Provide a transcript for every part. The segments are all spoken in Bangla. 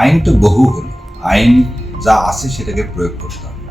আইন তো বহু হল। আইন যা আছে সেটাকে প্রয়োগ করতে হবে।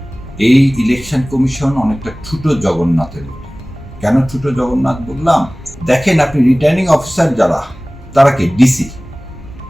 এই ইলেকশন কমিশন অনেকটা ছোট জগন্নাথের মতো। কেন ছোট জগন্নাথ বললাম? দেখেন আপনি রিটার্নিং অফিসার যারা, তারা কি? ডিসি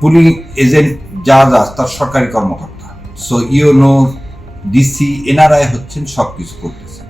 পুলিং এজেন্ট যা যা, তার সরকারি কর্মকর্তা। সো ইউনো ডিসি এনারাই হচ্ছেন সব কিছু করতেছেন।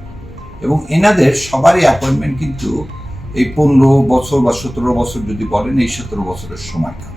এবং এনাদের সবারই অ্যাপয়েন্টমেন্ট কিন্তু এই পনেরো বছর বা সতেরো বছর যদি বলেন, এই সতেরো বছরের সময়কাল।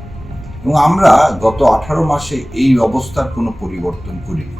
এবং আমরা গত আঠারো মাসে এই অবস্থার কোনো পরিবর্তন করিনি।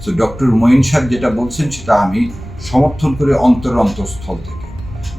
সো ডক্টর মঈন সাহেব যেটা বলছেন সেটা আমি সমর্থন করে অন্তর অন্তঃস্থল থেকে।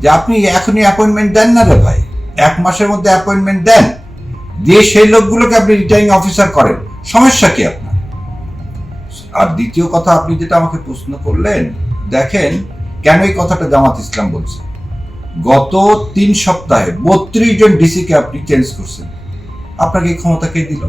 যে আপনি এখনই অ্যাপয়েন্টমেন্ট দেন না রে ভাই। এক মাসের মধ্যে অ্যাপয়েন্টমেন্ট দেন। দিয়ে সেই লোকগুলোকে আপনি রিটার্নিং অফিসার করেন। সমস্যা কি আপনার? আর দ্বিতীয় কথা, আপনি যেটা আমাকে প্রশ্ন করলেন, দেখেন কেন এই কথাটা জামাত ইসলাম বলছে? গত তিন সপ্তাহে বত্রিশ জন ডিসিকে আপনি চেঞ্জ করছেন। আপনাকে ক্ষমতা কে দিল?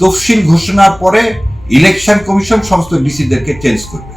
তফসিল ঘোষণার পরে ইলেকশন কমিশন সমস্ত ডিসিদেরকে চেঞ্জ করবে।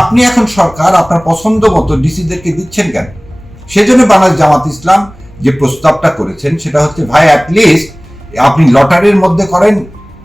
আপনি এখন সরকার, আপনার পছন্দ মতো ডিসিদেরকে দিচ্ছেন কেন? সেজন্য বাংলাদেশ জামাত ইসলাম যে প্রস্তাবটা করেছেন, সেটা হচ্ছে, ভাই অ্যাটলিস্ট আপনি লটারির মধ্যে করেন,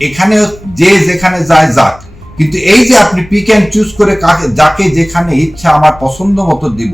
এখানে যে যেখানে যায় যাক। কিন্তু এই যে আপনি পিক অ্যান্ড চুজ করে কাকে, যাকে যেখানে ইচ্ছা আমার পছন্দ মতো দিব,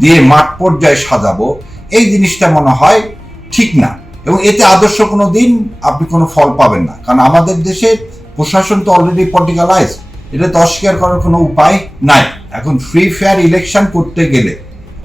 দিয়ে মাঠ পর্যায়ে সাজাবো, এই জিনিসটা মনে হয় ঠিক না। এবং এতে আদর্শ কোনো দিন আপনি কোনো ফল পাবেন না। কারণ আমাদের দেশের প্রশাসন তো অলরেডি পলিটিক্যালাইজ এটা তো অস্বীকার করার কোনো উপায় নাই। এখন ফ্রি ফেয়ার ইলেকশন করতে গেলে,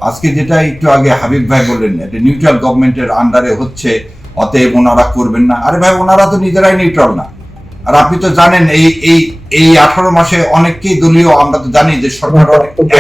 আজকে যেটা একটু আগে হাবিব ভাই বললেন, এটা নিউট্রাল গভর্নমেন্টের আন্ডারে হচ্ছে, অতএব ওনারা করবেন না। আরে ভাই, ওনারা তো নিজেরাই নিউট্রাল না। আর আপনি তো জানেন, এই এই এই আঠারো মাসে অনেককেই দলীয়, আমরা তো জানি যে সরকার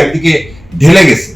একদিকে ঢেলে গেছে।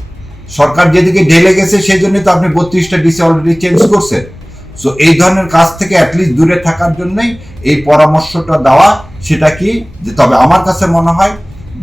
সরকার যেদিকে ঢেলে গেছে, সেই জন্য তো আপনি বত্রিশটা ডিসি অলরেডি চেঞ্জ করছেন। সো এই ধরনের কাজ থেকে অ্যাটলিস্ট দূরে থাকার জন্যই এই পরামর্শটা দেওয়া, সেটা কি? যে তবে আমার কাছে মনে হয়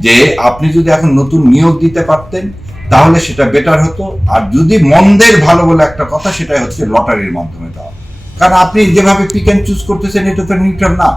যে আপনি যদি এখন নতুন নিয়োগ দিতে পারতেন, তাহলে সেটা বেটার হতো। আর যদি মন্দের ভালো বলে একটা কথা, সেটাই হচ্ছে লটারির মাধ্যমে দেওয়া। কারণ আপনি যেভাবে পিক অ্যান্ড চুজ করতেছেন, এটা তো নিউট্রাল না।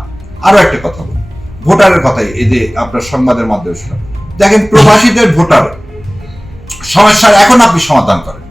আরও একটা কথা বলি। ভোটারের কথাই, এই যে আপনার সংবাদের মাধ্যমে শুনলাম দেখেন, প্রবাসীদের ভোটার, সমস্যার এখন আপনি সমাধান করেন।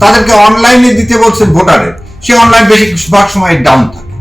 তাদেরকে অনলাইনে দিতে বলছেন ভোটারের। সে অনলাইন বেশিরভাগ সময় ডাউন থাকে।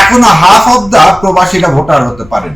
এখনও হাফ অফ দ্য প্রবাসীরা ভোটার হতে পারেন।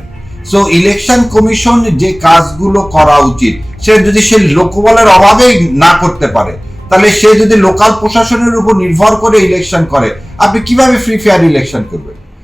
সো ইলেকশন কমিশন যে কাজগুলো করা উচিত, সে যদি সে লোকবলের অভাবে না করতে পারে, তাহলে সে যদি লোকাল প্রশাসনের উপর নির্ভর করে ইলেকশন করে, আপনি কীভাবে ফ্রি ফেয়ার ইলেকশন করবেন?